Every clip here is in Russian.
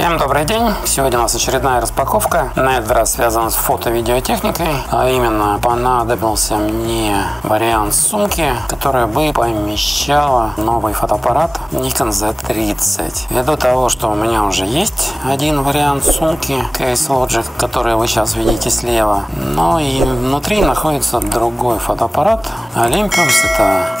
Добрый день! Сегодня у нас очередная распаковка. На этот раз связана с фото-видеотехникой. А именно, понадобился мне вариант сумки, которая бы помещала новый фотоаппарат Nikon Z30. Ввиду того, что у меня уже есть один вариант сумки Case Logic, который вы сейчас видите слева, но и внутри находится другой фотоаппарат. Olympus это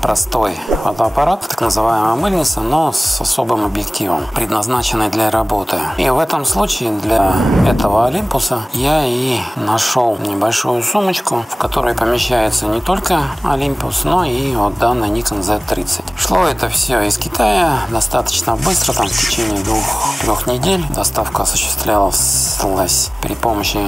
простой фотоаппарат, так называемая мыльница, но с особым объективом, предназначенный для работы. И в этом случае для этого Олимпуса я и нашел небольшую сумочку, в которой помещается не только Олимпус, но и вот данный Nikon Z30. Шло это все из Китая достаточно быстро, там в течение двух-трех недель. Доставка осуществлялась при помощи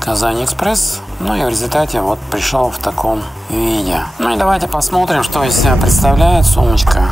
Казань Экспресс. Ну и в результате вот пришел в таком виде. Ну и давайте посмотрим, что из себя представляет сумочка.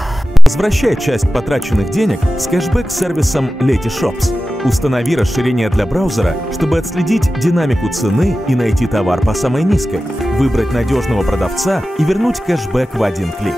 Возвращай часть потраченных денег с кэшбэк-сервисом Letyshops. Установи расширение для браузера, чтобы отследить динамику цены и найти товар по самой низкой, выбрать надежного продавца и вернуть кэшбэк в один клик.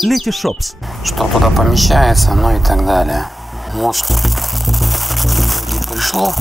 Letyshops. Что туда помещается, ну и так далее. Вот что пришло.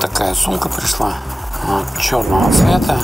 такая сумка пришла черного цвета.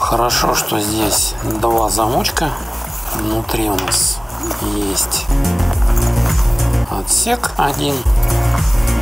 Хорошо, что здесь два замочка. Внутри у нас есть отсек один.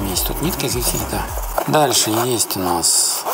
Есть тут нитки какие-то. Дальше есть у нас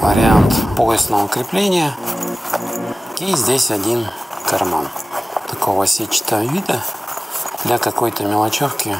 вариант поясного крепления. И здесь один карман такого сетчатого вида для какой-то мелочевки.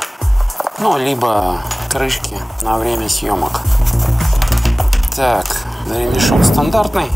Ну, либо крышки на время съемок. Так, ремешок стандартный.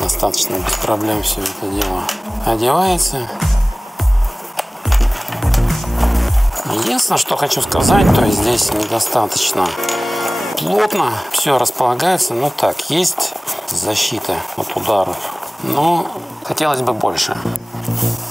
Достаточно без проблем все это дело одевается. Единственное, что хочу сказать, то есть здесь недостаточно плотно все располагается. Ну так, есть защита от ударов, но хотелось бы больше.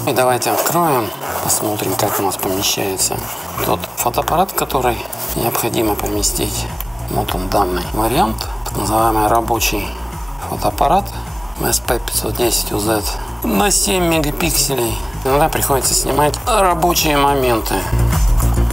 И давайте откроем, посмотрим, как у нас помещается тот фотоаппарат, который необходимо поместить. Вот он данный вариант, так называемый рабочий фотоаппарат SP510UZ на 7 мегапикселей. Иногда приходится снимать рабочие моменты.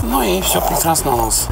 Ну и все прекрасно у нас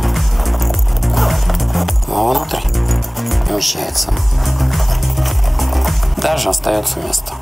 вовнутрь помещается. Даже остается место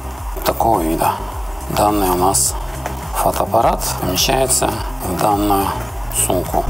такого вида данный у нас фотоаппарат помещается в данную сумку.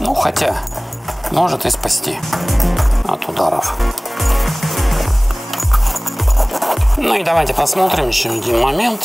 Ну, хотя, может и спасти от ударов. Ну и давайте посмотрим еще один момент.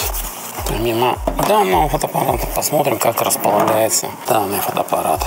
Помимо данного фотоаппарата, посмотрим, как располагается данный фотоаппарат.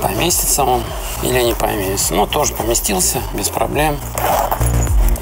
Поместится он или не поместится. Ну, тоже поместился, без проблем.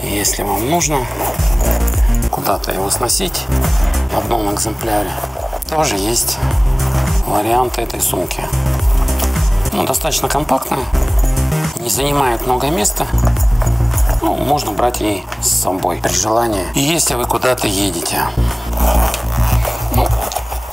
Если вам нужно куда-то его сносить в одном экземпляре, тоже есть варианты этой сумки. Ну, достаточно компактная, не занимает много места. Ну, можно брать ей с собой при желании. И если вы куда-то едете. Ну,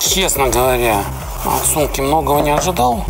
честно говоря, от сумки многого не ожидал.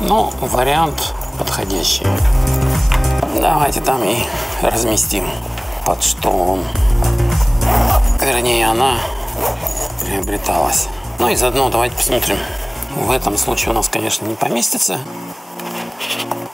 Но вариант подходящий. Давайте там и разместим, под он, вернее, она приобреталась. Ну и заодно давайте посмотрим. В этом случае у нас, конечно, не поместится.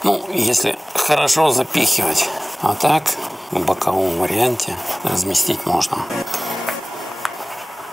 Ну, если хорошо запихивать. А так, в боковом варианте разместить можно.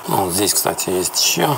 Ну, вот здесь, кстати, есть еще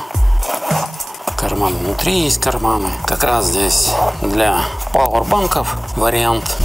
карман. Внутри есть карманы. Как раз здесь для пауэрбанков вариант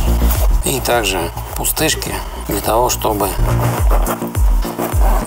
и также пустышки для того, чтобы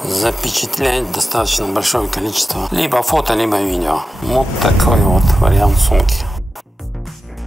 запечатлять достаточно большое количество либо фото, либо видео. Вот такой вот вариант сумки.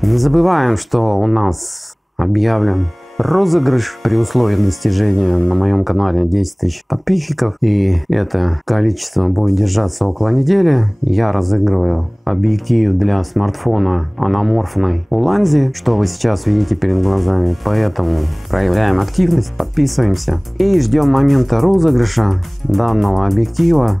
Не забываем, что у нас объявлен розыгрыш при условии достижения на моем канале 10 тысяч подписчиков. И это количество будет держаться около недели. Я разыгрываю объектив для смартфона аноморфной Уланзи, что вы сейчас видите перед глазами. Поэтому проявляем активность, подписываемся и ждем момента розыгрыша данного объектива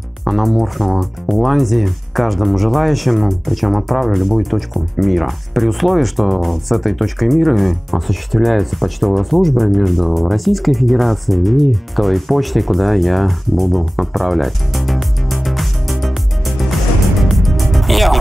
аноморфного Уланзи каждому желающему, причем отправлю любую точку мира. При условии, что с этой точкой мира осуществляется почтовая служба между Российской Федерацией и той почтой, куда я буду отправлять.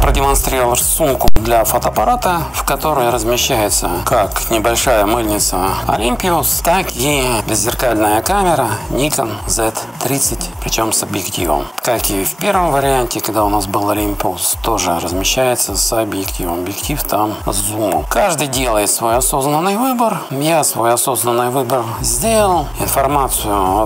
Продемонстрировал сумку для фотоаппарата, в которой размещается как небольшая мыльница Olympus, так и беззеркальная камера Nikon Z30, причем с объективом. Как и в первом варианте, когда у нас был Olympus, тоже размещается с объективом. Объектив там с зумом. Каждый делает свой осознанный выбор. Я свой осознанный выбор сделал. Информацию о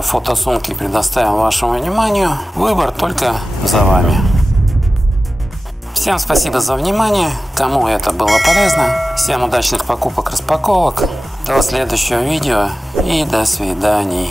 фотосумке предоставил вашему вниманию. Выбор только за вами. Всем спасибо за внимание. Кому это было полезно. Всем удачных покупок, распаковок. До следующего видео и до свидания.